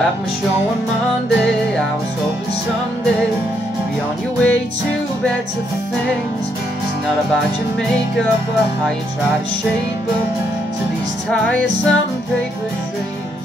at my show on Monday. I was hoping someday You'd Be on your way to better things. It's not about your makeup Or how you try to shape up To these tiresome paper dreams.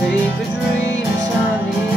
Paper dreams, honey.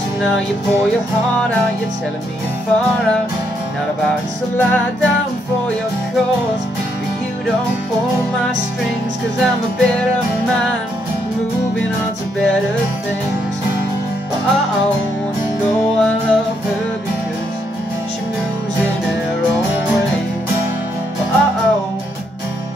So now you pour your heart out You're telling me you're far out. Not about to lie down for your cause don't pull my strings Cause I'm a better man Moving on to better things. But Uh Oh, no, I love her because She moves in her own way. Uh Oh,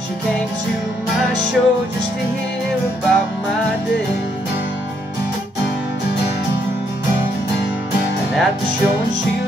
she came to my show Just to hear about my day. And at the show on Tuesday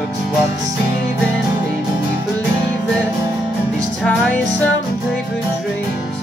looks while deceiving Maybe we believe it And these tiresome paper dreams.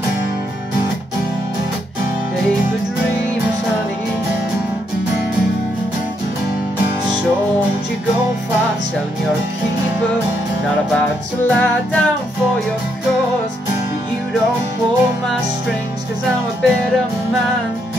Paper dreams, honey. So won't you go far telling you're keeper Not about to lie down for your cause? But you don't pull my strings Cause I'm a better man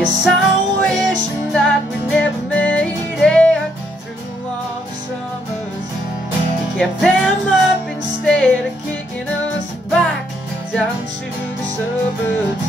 Yes, I wish that we never made it through all the summers. We kept them up instead of kicking us back down to the suburbs.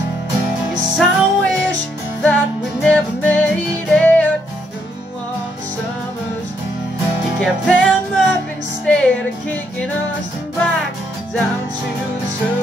Yes, I wish that we never made it through all the summers. You kept them up instead of kicking us back down to the suburbs.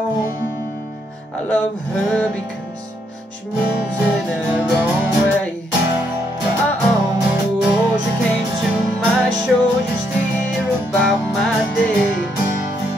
Uh-oh I love her because she moves in her own way. Uh-oh, oh, she came to my show just to hear about my day.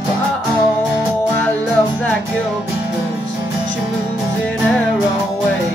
Uh-oh, I love that girl because she moves in her own way.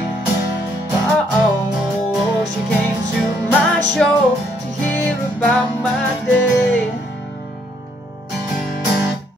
Uh-oh, oh, she came to my show to hear about my day